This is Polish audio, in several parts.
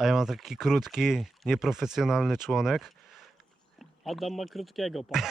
a ja mam taki krótki, nieprofesjonalny członek. Adam ma krótkiego, patrz.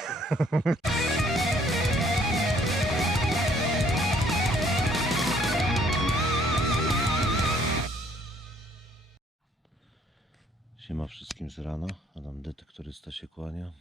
Siema wszystkim z rana. Adam detektorysta się kłania.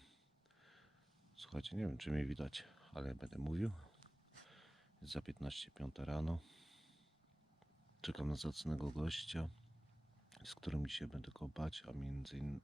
Słuchajcie, nie wiem czy mnie widać, ale będę mówił. Jest za 15.05 rano. Czekam na zacnego gościa, z którym dzisiaj będę kopać, a między innymi...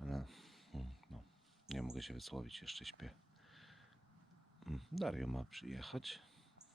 Ale mm, no, nie mogę się wysłowić, jeszcze śpię. Mm, Dario ma przyjechać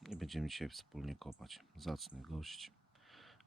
i będziemy dzisiaj wspólnie kopać. Zacny gość,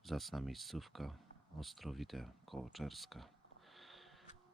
zacna miejscówka, Ostrowite koło Czerska.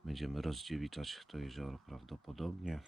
Będziemy rozdziewiczać to jezioro prawdopodobnie.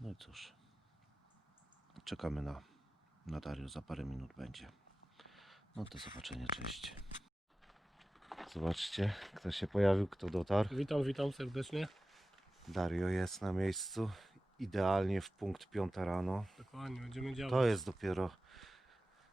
No i cóż. Czekamy na, na Dario, za parę minut będzie. No do zobaczenia, cześć. Zobaczcie, kto się pojawił, kto dotarł. Witam, witam serdecznie. Dario jest na miejscu. Idealnie w punkt 5 rano. Dokładnie, będziemy działać. To jest dopiero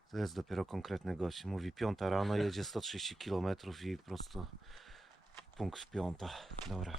to jest dopiero konkretny gość. Mówi piąta rano, jedzie 130 km i po prostu punkt piąta. Dobra.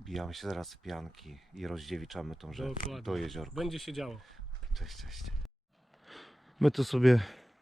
Bijamy się zaraz pianki i rozdziewiczamy tą rzekę, Dokładnie. to jezioro. Będzie się działo. Cześć, cześć. My tu sobie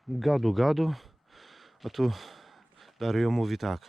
gadu gadu, a tu Dario mówi tak.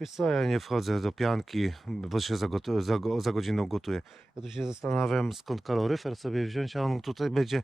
Wiesz co, ja nie wchodzę do pianki, bo się za, za, za godzinę gotuję. Ja tu się zastanawiam skąd kaloryfer sobie wziąć, a on tutaj będzie,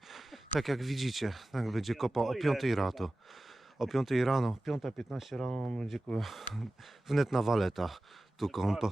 tak jak widzicie, tak będzie kopał o 5 rano. O 5 rano, 5.15 rano on będzie wnet na waleta tu kąpał.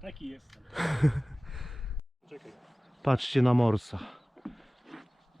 Taki jestem. Patrzcie na morsa.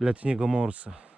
Letniego morsa.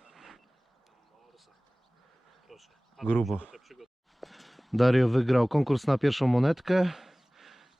Proszę. Grubo. Dario wygrał konkurs na pierwszą monetkę.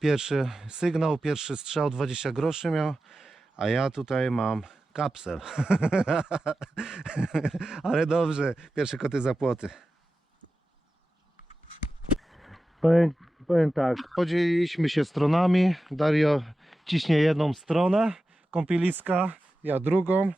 Pierwszy sygnał, pierwszy strzał 20 groszy miał, a ja tutaj mam kapsel. Ale dobrze, pierwsze koty za płoty. Powiem, powiem tak, podzieliliśmy się stronami. Dario ciśnie jedną stronę kąpieliska, ja drugą.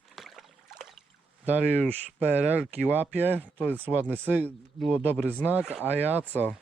Dariusz PRL-ki łapie, to jest ładny sy, było dobry znak, a ja co?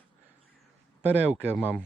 Perełkę mam,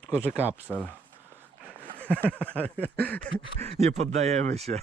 tylko że kapsel. Nie poddajemy się.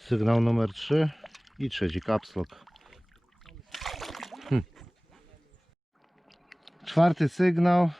Sygnał numer 3 i trzeci kapslok. Hm. Czwarty sygnał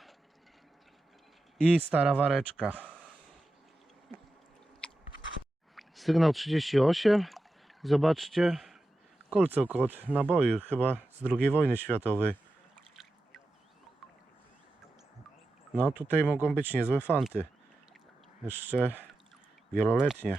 i stara wareczka. Sygnał 38. Zobaczcie, kolcokot naboju, chyba z II wojny światowej. No tutaj mogą być niezłe fanty. Jeszcze wieloletnie.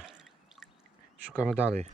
Szukamy dalej.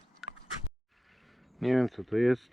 Nie wiem co to jest,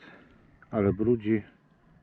ale brudzi.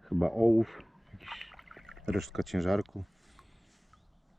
Chyba ołów. Jakiś resztka ciężarku.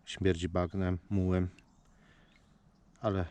Śmierdzi bagnem, mułem. Ale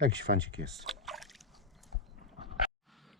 jakiś fancik jest.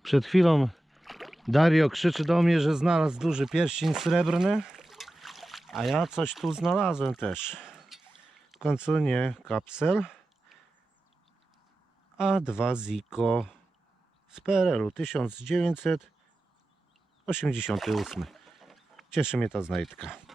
Przed chwilą Dario krzyczy do mnie, że znalazł duży pierścień srebrny. A ja coś tu znalazłem też. W końcu nie kapsel, a dwa Ziko z PRL-u 1988. Cieszy mnie ta znajdka.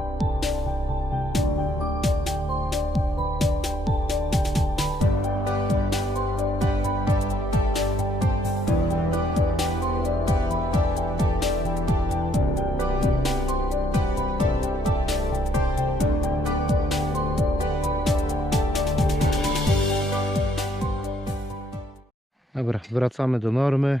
Wracamy do normy.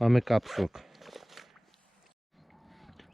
Mamy kapslok.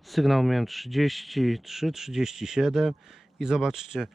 Sygnał miałem 33, 37 i zobaczcie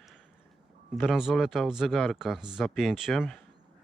bransoleta od zegarka z zapięciem.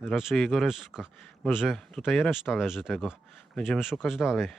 Raczej jego resztka. Może tutaj reszta leży tego. Będziemy szukać dalej.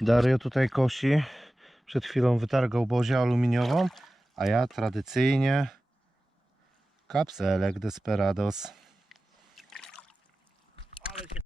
Dario tutaj kosi. Przed chwilą wytargał bozię aluminiową, A ja tradycyjnie kapselek Desperados. Ale się...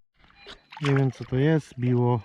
Nie wiem co to jest, biło,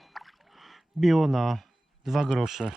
biło na 2 grosze.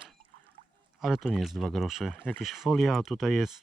Ale to nie jest 2 grosze. Jakieś folia, a tutaj jest,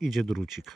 idzie drucik.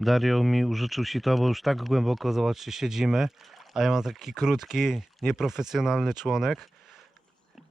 Dario mi użyczył si to, bo już tak głęboko, zobaczcie, siedzimy. A ja mam taki krótki, nieprofesjonalny członek.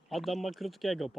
Adam ma krótkiego.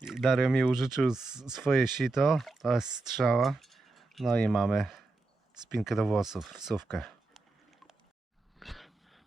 I Dario mi użyczył swoje sito, to jest strzała. No i mamy spinkę do włosów, wsówkę.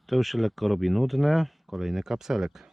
To już się lekko robi nudne. Kolejny kapselek.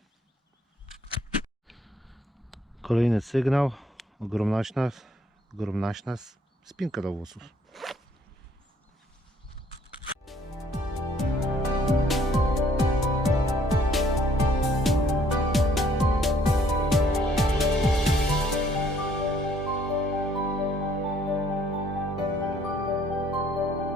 Kolejny sygnał. Ogromnaśna, ogromnaśna spinka do włosów.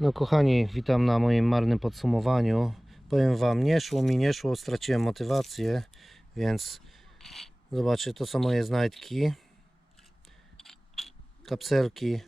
No kochani, witam na moim marnym podsumowaniu. Powiem Wam, nie szło mi, nie szło, straciłem motywację, więc zobaczcie, to są moje znajdki. Kapselki,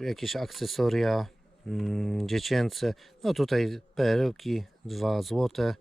e, jakieś akcesoria mm, dziecięce. No tutaj perełki, dwa złote.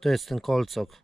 To jest ten kolcok.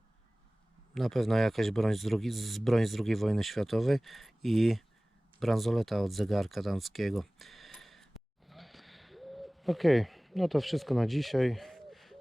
Na pewno jakaś broń z, drugi, z broń z II wojny światowej i bransoleta od zegarka damskiego. Ok, no to wszystko na dzisiaj.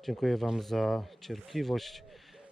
Dziękuję Wam za cierpliwość.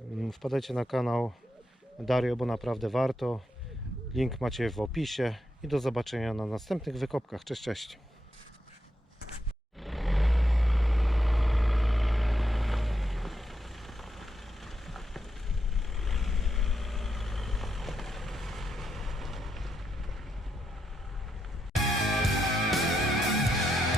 Mm, Wpadajcie na kanał Dario, bo naprawdę warto. Link macie w opisie i do zobaczenia na następnych wykopkach. Cześć, cześć.